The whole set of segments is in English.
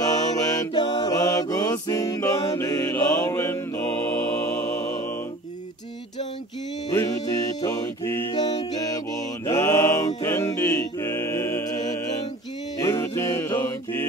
Nila wendo Bagusinda nila wendo Uti tonki Wilty tonki Nebo now candy Wilty tonki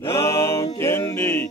Now candy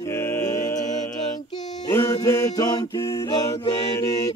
Wilty tonki Now candy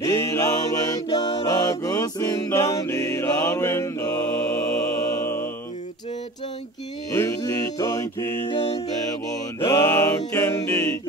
Nila wendo Bagusinda nila wendo Uti Wilty tonki Nebo now candy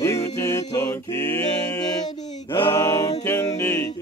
Wilty tonki Now candy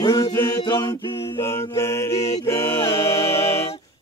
Wilty tonki Now candy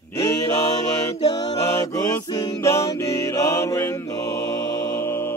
Nila wendo Bagusinda nila wendo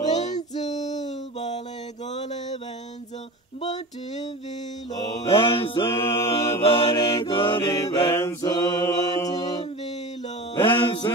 Benzo vale gole benzo Botim vilo Benzo, vale gori benzo. Botim vilo Benzo,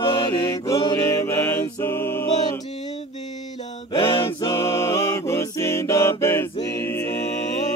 vale gori benzo. Botim vilo Benzo, gusinda bezi.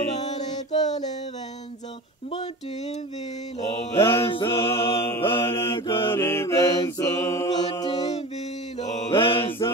Vale gole benzo Botim vilo Oh, benzo, vale gori benzo. Botim vilo Oh, benzo,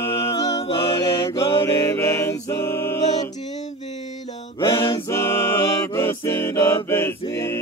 vale gori benzo. Botim vilo Benzo, gusinda bezi.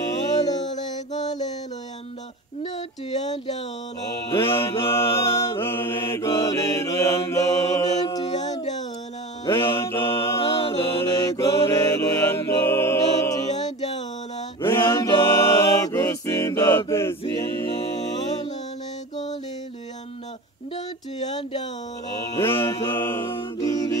Yanda ola Benzo,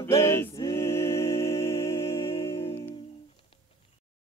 Nutu